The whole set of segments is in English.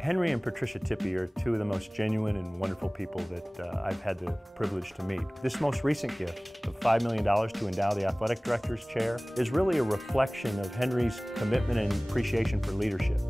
Henry and Patricia Tippie are two of the most genuine and wonderful people that uh, I've had the privilege to meet. This most recent gift of $5 million to endow the athletic director's chair is really a reflection of Henry's commitment and appreciation for leadership.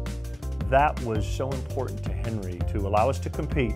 That was so important to Henry to allow us to compete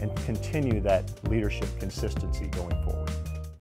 and continue that leadership consistency going forward.